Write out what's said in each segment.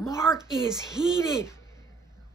Mark is heated.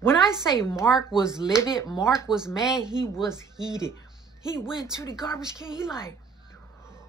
When I say Mark was livid, Mark was mad, he was heated. He went to the garbage can. He like,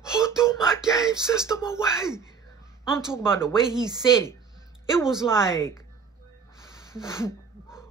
who threw my game system away? I'm talking about the way he said it. It was like,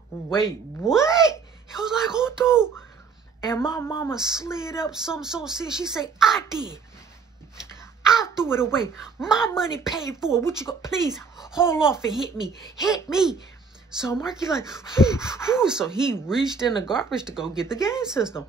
wait, what? He was like, who threw? And my mama slid up something so serious. She say, I did. I threw it away. My money paid for it. What you got? Please hold off and hit me. Hit me. So Marky like, whew, whew. so he reached in the garbage to go get the game system.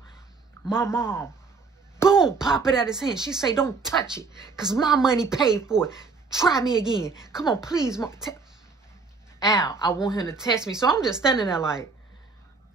My mom, boom, pop it out his hand. She say, don't touch it, cause my money paid for it. Try me again. Come on, please, Mark. Al, I want him to test me. So I'm just standing there like,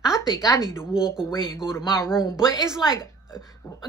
I think I need to walk away and go to my room. But it's like,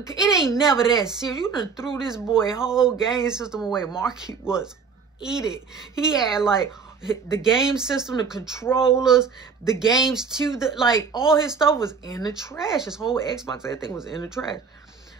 it ain't never that serious. You done threw this boy whole game system away. Marky was eat it. He had like the game system, the controllers, the games too. The, like all his stuff was in the trash. His whole Xbox, everything was in the trash.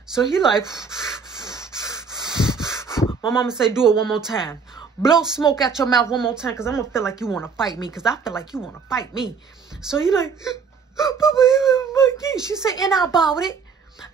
So he like, my mama say, do it one more time. Blow smoke out your mouth one more time because I'm going to feel like you want to fight me because I feel like you want to fight me. So he like, she said, and I bought it.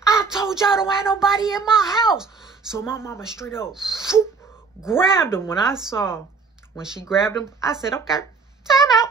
I told y'all don't have nobody in my house. So my mama straight up whoop, grabbed him. When I saw, when she grabbed him, I said, okay, time out.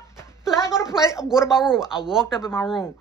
I go to play. I'm going to my room. I walked up in my room.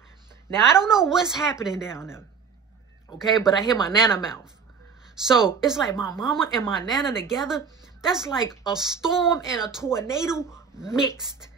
Now, I don't know what's happening down there. Okay, but I hear my nana mouth. So it's like my mama and my nana together. That's like a storm and a tornado mixed.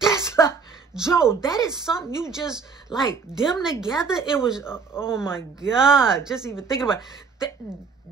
That's like, Joe, that is something you just like them together. It was, uh, oh my God, just even thinking about that.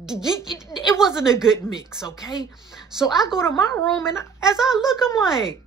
It wasn't a good mix, okay? So I go to my room and as I look, I'm like,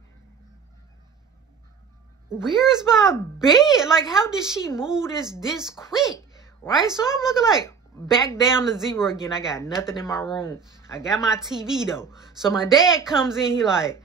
where's my bed? Like, how did she move this this quick? Right? So I'm looking like back down to zero again. I got nothing in my room. I got my TV though. So my dad comes in, he like,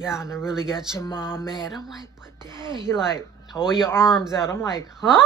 y'all done really got your mom mad. I'm like, but dad, he like, hold your arms out. I'm like, huh?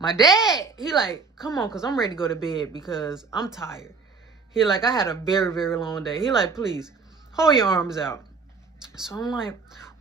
My dad, he like, come on, cause I'm ready to go to bed because I'm tired. He like, I had a very, very long day. He like, please, hold your arms out. So I'm like,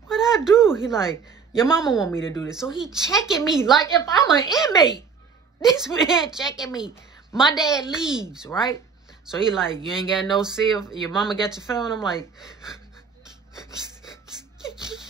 what I do? He like, your mama want me to do this. So he checking me like if I'm an inmate. This man checking me. My dad leaves, right? So he like, you ain't got no seal. Your mama got your phone. I'm like,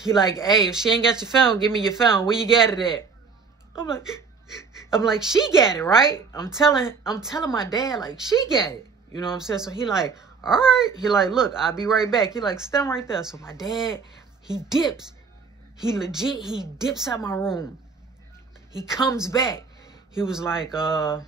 he like, hey, if she ain't got your phone, give me your phone. Where you got it at? I'm like, I'm like, she got it, right? I'm telling, I'm telling my dad, like, she got it. You know what I'm saying? So he like, all right. He like, look, I'll be right back. He like, stand right there. So my dad, he dips. He legit, he dips out my room. He comes back. He was like, uh,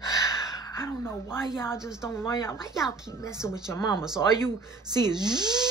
I don't know why y'all just don't learn. Why y'all keep messing with your mama? So all you see is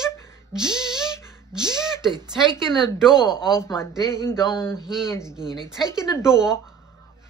they taking the door off my dang gone hinge again. They taking the door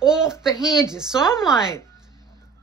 off the hinges. So I'm like,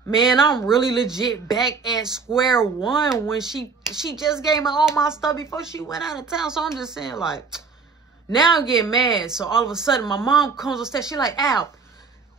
man, I'm really legit back at square one when she she just gave me all my stuff before she went out of town. So I'm just saying like, now I'm getting mad. So all of a sudden my mom comes upstairs. She like, Al,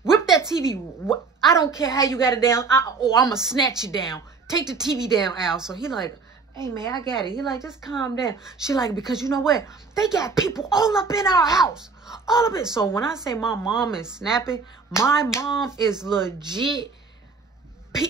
whip that TV. I don't care how you got it down. I, oh, I'm going to snatch it down. Take the TV down, Al. So he like, hey, man, I got it. He like, just calm down. She like, because you know what? They got people all up in our house. All of it. So when I say my mom is snapping, my mom is legit.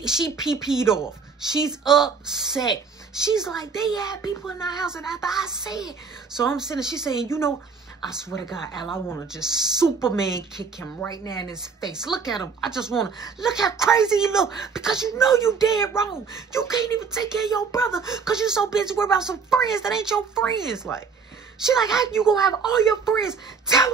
She pee-peed off. She's upset. She's like, they had people in our house. And after I said, so I'm sitting, she's saying, you know, I swear to God, Al, I want to just Superman kick him right now in his face. Look at him. I just want to, look how crazy he look. Because you know you dead wrong. You can't even take care of your brother because you so busy worried about some friends that ain't your friends. Like, she like, how you going to have all your friends tell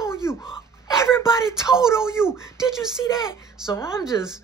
on you? Everybody told on you. Did you see that? So I'm just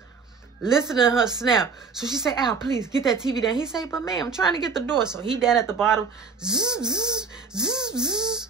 listening to her snap. So she said, Al, please get that TV down. He said, but man, I'm trying to get the door. So he down at the bottom. Zzz, zzz, zzz, zzz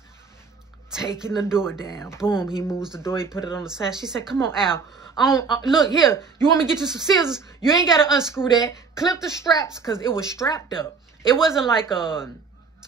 taking the door down. Boom, he moves the door. He put it on the side. She said, come on, Al. Um, uh, look, here, you want me to get you some scissors? You ain't got to unscrew that. Clip the straps because it was strapped up. It wasn't like uh,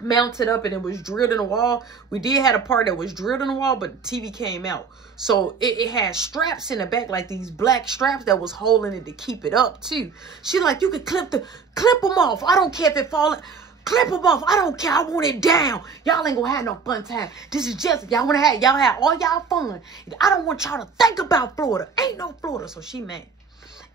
mounted up and it was drilled in the wall. We did have a part that was drilled in the wall, but the TV came out. So it, it had straps in the back, like these black straps that was holding it to keep it up too. She like, you could clip the, clip them off. I don't care if it falling Clip them off. I don't care. I want it down. Y'all ain't gonna have no fun time. This is just y'all wanna have y'all have all y'all fun. I don't want y'all to think about Florida. Ain't no Florida. So she mad.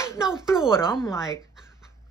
Ain't no Florida. I'm like,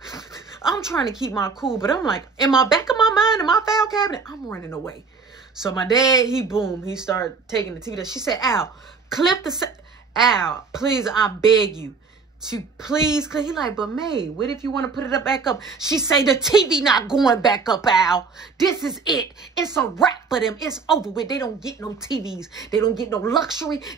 I'm trying to keep my cool, but I'm like, in my back of my mind, in my file cabinet, I'm running away. So my dad, he boom, he started taking the TV. She said, Al, clip the Al, please, I beg you to please, cause he like, but May, what if you want to put it up back up? She say the TV not going back up, Al. This is it. It's a wrap for them. It's over with. They don't get no TVs. They don't get no luxury.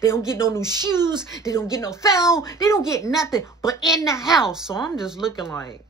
They don't get no new shoes. They don't get no phone. They don't get nothing but in the house. So I'm just looking like,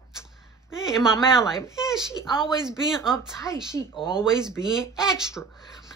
man, in my mind, like, man, she always being uptight. She always being extra.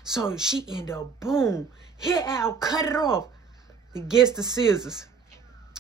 So she end up, boom, hit Al, cut it off. He gets the scissors.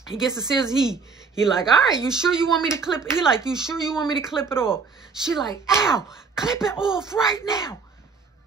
He gets the scissors. He he like, all right, you sure you want me to clip it? He like, you sure you want me to clip it off? She like, Al, clip it off right now.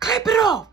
Clip it off.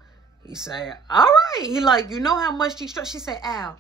He say, all right. He like, you know how much she stressed? She said, Al,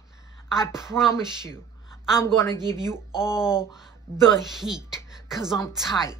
I promise you, I'm going to give you all the heat because I'm tight.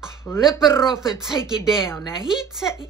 Clip it off and take it down. Now, he,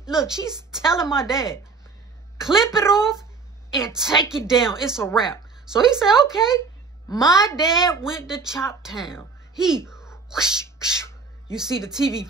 look, she's telling my dad, clip it off and take it down. It's a wrap. So he said, okay. My dad went to Chop Town. He, whoosh, whoosh, you see the TV,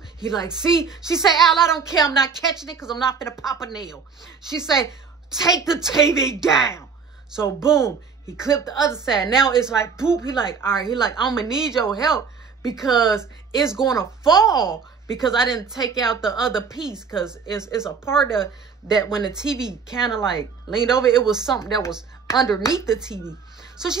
he like, see? She say, Al, I don't care. I'm not catching it because I'm not to pop a nail. She say, take the TV down. So boom, he clipped the other side. Now it's like, boop. He like, all right. He like, I'm to need your help because it's going to fall because I didn't take out the other piece because it's, it's a part of that when the TV kind of like leaned over, it was something that was underneath the TV. So she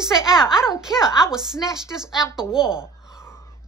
said, Al, I don't care. I will snatch this out the wall.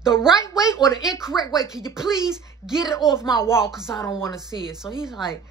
The right way or the incorrect way. Can you please get it off my wall? Because I don't want to see it. So he's like,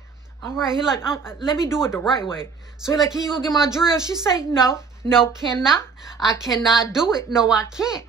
all right. He like, um, let me do it the right way. So he like, can you go get my drill? She say, no, no, cannot. I cannot do it. No, I can't.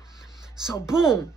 So boom,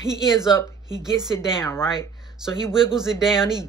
he ends up, he gets it down, right? So he wiggles it down. He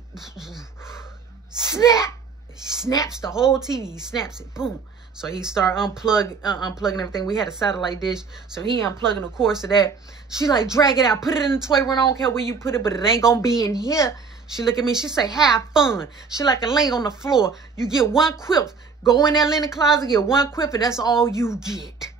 snap, snaps the whole TV. He snaps it, boom. So he start unplug, uh, unplugging everything. We had a satellite dish, so he unplugging the course of that. She like, drag it out, put it in the toy room. I don't care where you put it, but it ain't gonna be in here. She look at me, she say, have fun. She like a laying on the floor. You get one quilt. Go in that linen closet, get one quilt, and that's all you get.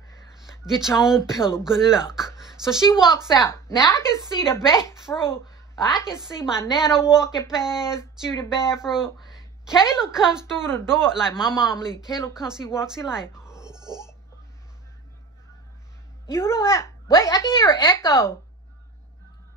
Get your own pillow. Good luck. So she walks out. Now I can see the bathroom. I can see my nana walking past to the bathroom. Caleb comes through the door, like my mom leave. Caleb comes, he walks, he like, you don't have, wait, I can hear an echo.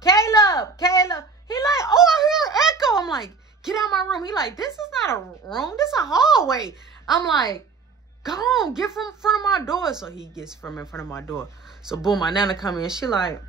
Caleb, Caleb. He like, oh, I hear an echo. I'm like, get out my room. He like, this is not a room, this is a hallway. I'm like, go on, get from front of my door. So he gets from in front of my door. So boom, my nana come in. She like,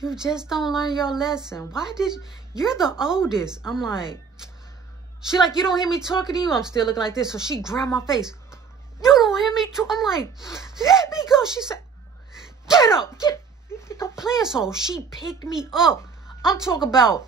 you just don't learn your lesson. Why did you, you're the oldest. I'm like, she like, you don't hear me talking to you? I'm still looking like this. So she grabbed my face. You don't hear me? I'm like, let me go. She said, get up. Get, get go playing. So she picked me up. I'm talking about,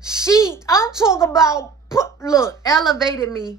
she, I'm talking about, put, look, elevated me.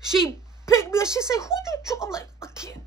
She picked me up. She said, who you? I'm like, I can't.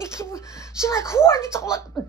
She like, who are you talking?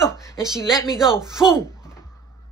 Like, and she let me go. Fool.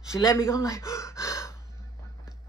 She let me go. I'm like,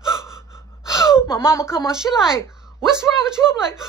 my mama come on. She like, what's wrong with you? I'm like,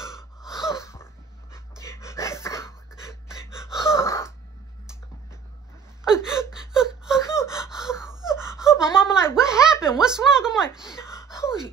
my mama like, what happened? What's wrong? I'm like,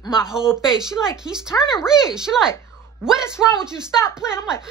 my whole face. She like, he's turning red. She like, what is wrong with you? Stop playing. I'm like,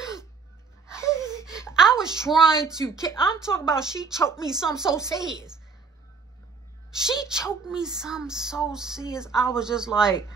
I was trying to, I'm talking about she choked me some so serious. She choked me some so serious. I was just like,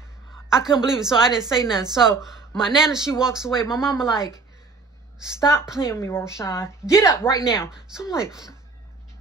I couldn't believe it. So I didn't say nothing. So my nana, she walks away. My mama like, stop playing with me, Roshan. Get up right now. So I'm like,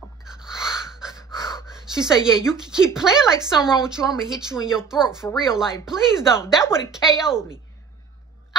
she said, yeah, you keep playing like something wrong with you. I'm going to hit you in your throat for real. Like, please don't. That would have KO'd me.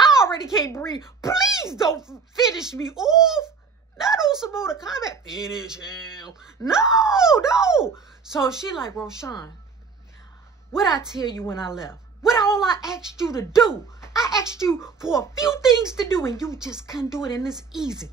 I already can't breathe. Please don't finish me off. Not on some Mortal Kombat. Finish him. No, no. So she like, Roshan, what I tell you when I left? What all I asked you to do? I asked you for a few things to do and you just couldn't do it and it's easy.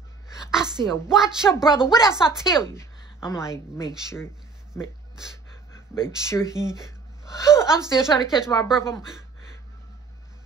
I said, watch your brother. What else I tell you? I'm like, make sure, make, make sure he. I'm still trying to catch my breath. I'm,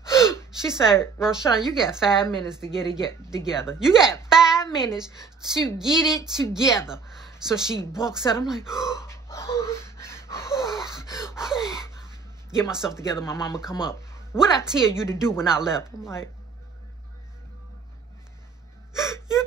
she said, Roshan, you got five minutes to get it get together. You got five minutes to get it together. So she walks out. I'm like, get myself together. My mama come up. What I tell you to do when I left? I'm like, you.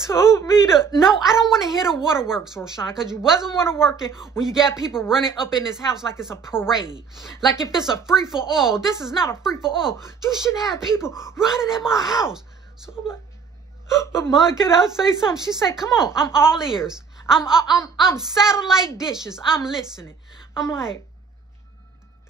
Told me to. No, I don't want to hear the waterworks, Roshan, because you wasn't want to working when you got people running up in this house like it's a parade. Like if it's a free for all. This is not a free for all. You shouldn't have people running in my house. So I'm like, but mom, can I say something? She said, come on, I'm all ears. I'm I'm I'm satellite dishes. I'm listening. I'm like,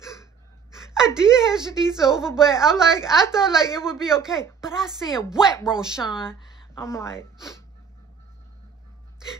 I did have Shanice over, but I'm like, I thought like it would be okay. But I said, what, Roshan? I'm like,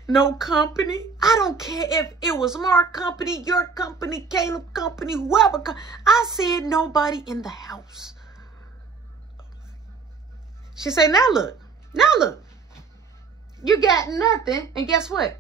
no company. I don't care if it was Mark company, your company, Caleb company, whoever. Co I said nobody in the house. She said, now look, now look, you got nothing. And guess what?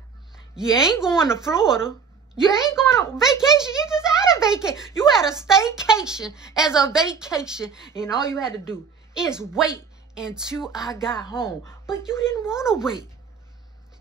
You ain't going to Florida. You ain't going on vacation. You just had a vacation. You had a staycation as a vacation. And all you had to do is wait until I got home. But you didn't want to wait.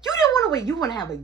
You didn't want to wait. You want to have a,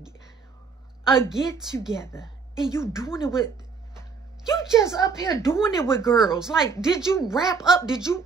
a get together. And you doing it with, you just up here doing it with girls. Like, did you wrap up? Did you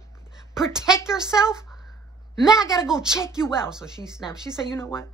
protect yourself? Now I got to go check you out. So she snapped. She said, you know what?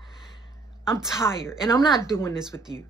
I'm tired and I'm not doing this with you.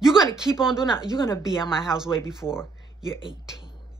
You're going to keep on doing that. You're going to be at my house way before you're 18.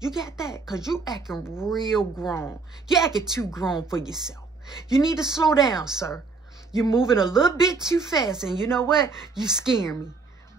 You got that? Because you acting real grown. You're acting too grown for yourself. You need to slow down, sir. You're moving a little bit too fast. And you know what? You scare me.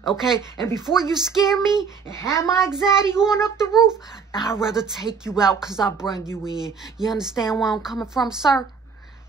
Okay? And before you scare me and have my anxiety going up the roof, I'd rather take you out because I bring you in. You understand where I'm coming from, sir?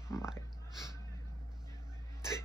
I'm like,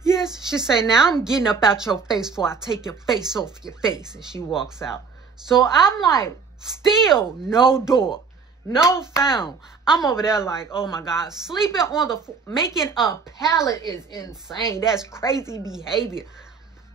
yes. She say, now I'm getting up out your face before I take your face off your face. And she walks out. So I'm like, Still no door. No found. I'm over there like, oh my God. Sleeping on the, making a pallet is insane. That's crazy behavior.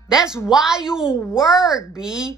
That's why you work, B.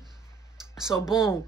So boom.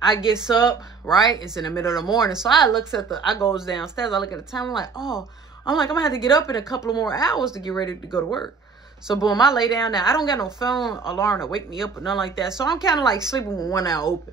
I gets up, right? It's in the middle of the morning. So I looks at the, I goes downstairs. I look at the time. I'm like, oh, I'm like, I'm gonna have to get up in a couple of more hours to get ready to go to work. So boom, I lay down now. I don't got no phone alarm to wake me up or nothing like that. So I'm kind of like sleeping with one eye open.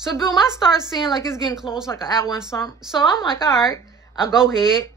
So boom, I start seeing like it's getting close, like an hour and something. So I'm like, all right, I'll go ahead.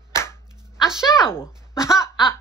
I shower. I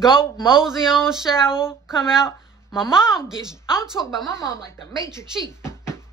go mosey on, shower, come out. My mom gets, I'm talking about my mom like the matrix chief.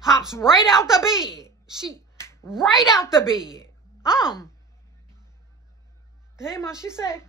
Hops right out the bed. She, right out the bed. Um, hey, mom, she said,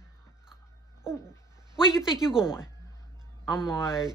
where you think you going? I'm like,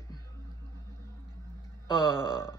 uh,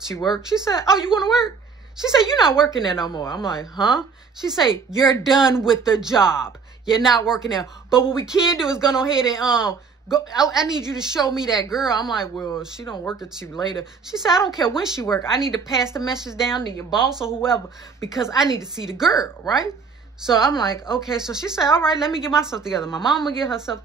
to work. She said, oh, you want to work? She said, you're not working there no more. I'm like, huh? She said, you're done with the job. You're not working there. But what we can do is go ahead and, um, go. I, I need you to show me that girl. I'm like, well, she don't work at you later. She said, I don't care when she work. I need to pass the message down to your boss or whoever because I need to see the girl, right? So I'm like, okay. So she said, all right, let me get myself together. My will get herself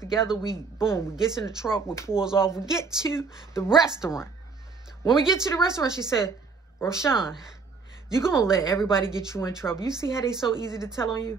together. We, boom, we gets in the truck. We pulls off. We get to the restaurant. When we get to the restaurant, she said, Roshan, you're going to let everybody get you in trouble. You see how they so easy to tell on you?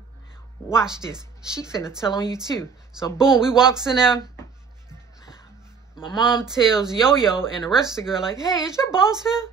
Watch this. She finna tell on you too. So boom, we walks in there. My mom tells Yo-Yo and the rest of the girl like, hey, is your boss here?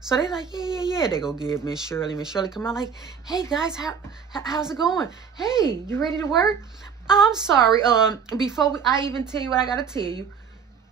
So they like, yeah, yeah, yeah. They go get Miss Shirley. Miss Shirley come out like, hey guys, how, how's it going? Hey, you ready to work? I'm sorry. Um, before we, I even tell you what I gotta tell you,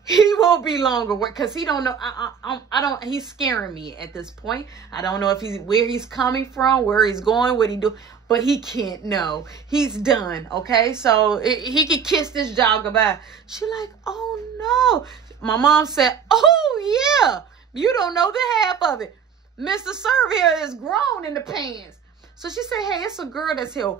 he won't be longer because he don't know I, I, I don't he's scaring me at this point. I don't know if he's where he's coming from where he's going what he do but he can't know. He's done okay? So it, he could kiss this job goodbye. She like oh no. My mom said oh yeah you don't know the half of it. Mr servier is grown in the pants. So she said hey it's a girl that's here.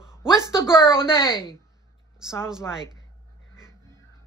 What's the girl name? So i was like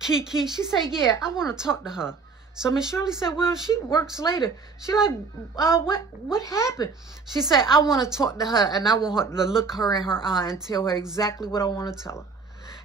Kiki, she said, yeah, I want to talk to her. So Miss Shirley said, well, she works later. She like, uh, what what happened? She said, I want to talk to her and I want her to look her in her eye and tell her exactly what I want to tell her.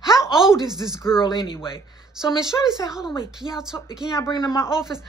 How old is this girl anyway? So Miss Shirley said, hold on, wait, can y'all talk, can y'all bring her to my office?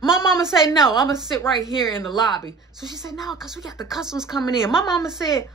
My mama said, no, I'm going to sit right here in the lobby. So she said, no, because we got the customers coming in. My mama said,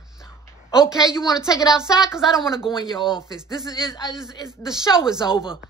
okay, you want to take it outside? Because I don't want to go in your office. This is, is, is, is the show is over.